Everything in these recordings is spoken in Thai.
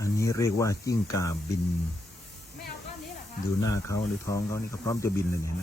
อันนี้เรียกว่าจิ้งกาบิน ดูหน้าเขาหรือท้องเขานี่เขาพร้อมจะบินเลยเห็นไหม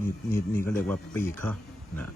นี่นี่นี่ก็เรียกว่าปีกเขานะ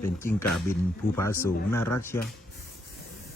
เป็นจิ้งกาบินภูผาสูงน่ารักเชียว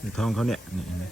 ในท้องเขาเนี่ยนี่เห็นไหม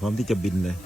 พร้อมที่จะบินเลย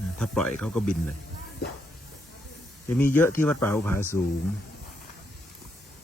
นะถ้าปล่อยเขาก็บินเลย จะมีเยอะที่วัดป่าภูผาสูง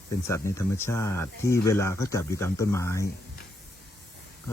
เป็นสัตว์ในธรรมชาติที่เวลาเขาจับอยู่ตามต้นไม้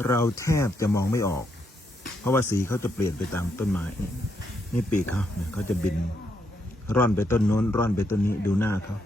เราแทบจะมองไม่ออก เพราะว่าสีเขาจะเปลี่ยนไปตามต้นไม้นี่ปีกเขาเนี่ยเขาจะบิน ร่อนไปต้นโน้น ร่อนไปต้นนี้ดูหน้าเขา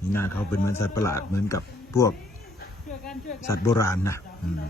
นี่หน้าเขาเป็นเหมือนสัตว์ประหลาดเหมือนกับพวกสัตว์โบราณนะอืม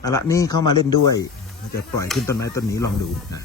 เอาละนี่เขามาเล่นด้วยเขาจะปล่อยขึ้นต้นไม้ต้นนี้ลองดูนะ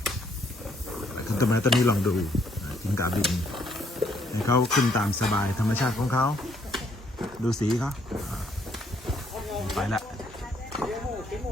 ขึ้นต้นไม้ต้นนี้ลองดูนะจิงกาบินเขาขึ้นตามสบายธรรมชาติของเขา ดูสีเขา ไปละ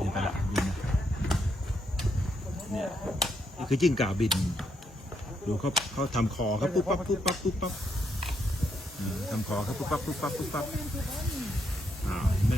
บินไปละบินนะเนี่ยนี่คือจิ้งก่าบิน ดูเขาเขาทำคอเขาปุ๊บปั๊บปุ๊บปั๊บปุ๊บปั๊บทำคอเขาปุ๊บปั๊บปุ๊บปั๊บปุ๊บปั๊บอ้าวเห็นไหม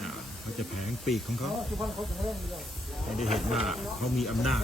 อ่าเขาจะแผงปีกของเขาให้ได้เห็นว่าเขามีอำนาจ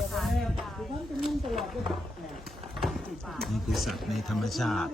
นี่คือสัตว์ในธรรมชาติ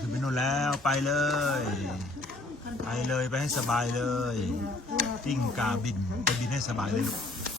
ขึ้นไปโน่นแล้วไปเลย เลยไปให้สบายเลย ติ้งกาบินไปบินให้สบายเลยลูก